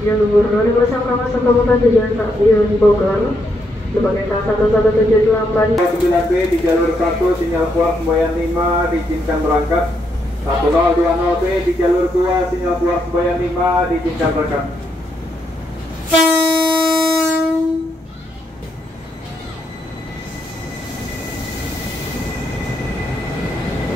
Jalur dari bersama masuk Kabupaten Tujuan Stasiun Bogor. Sebagai K1178 9B di jalur 1 sinyal kuat semboyan 5 diizinkan berangkat. 1020B di jalur 2 sinyal kuat semboyan 5 diizinkan berangkat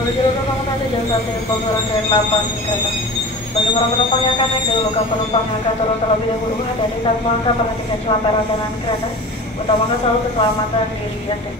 menuju rute Kabupaten Tujuan Stasiun Bogor rangkaian 8 kereta. Bagi para penumpang yang akan naik dulu ke penumpang yang akan turun terlebih dahulu hati-hati saat melangkah perhatikan celana rancangan kereta. Utamakan selalu keselamatan diri Anda.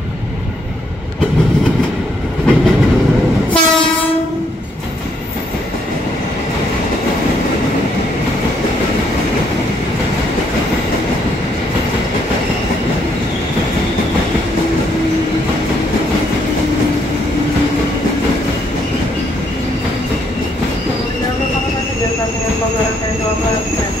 Menuju rute Kabupaten Tujuan Stasiun Bogor rangkaian 12 kereta.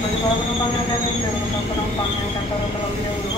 Bagi para penumpang yang akan naik dan untuk penumpang yang akan turun terlebih dahulu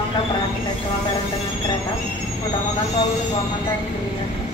ada di saat melangkah perhatikan kelonggaran dengan kereta, utamakan selalu keselamatan diri Anda.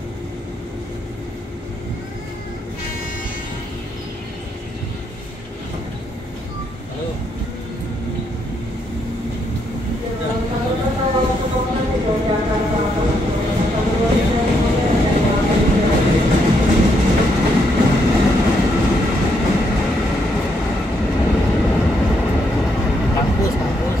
kampus kampus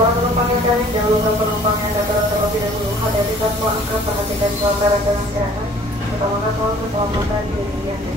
para penumpang yang jangan lupa penumpang yang datang terlebih dahulu hati-hati saat melangkah perhatikan pelanggaran dengan kereta utamakan soal keselamatan diri Anda.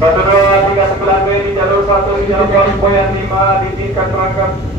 Satu dua tiga sembilan B di jalur satu di jalur Semboyan lima diizinkan berangkat. Dari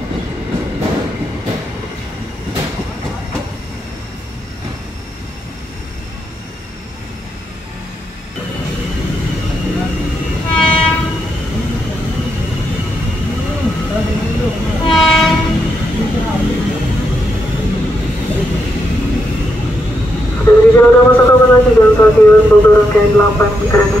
jalur utama satu menuju jalan stasiun Bogor rangkaian 8 kereta.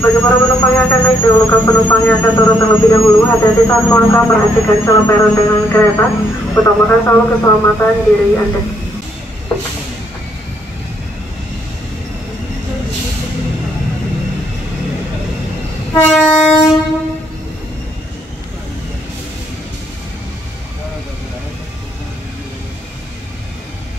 Bagi para penumpang yang akan naik dan luka penumpang yang akan turun terlebih dahulu, hati-hati saat melangkah perhatikan peron dengan kereta, utamakan selalu keselamatan diri Anda.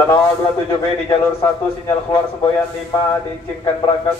Satu 27 B di jalur satu sinyal keluar Semboyan lima diizinkan berangkat.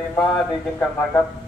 Lima diizinkan berangkat.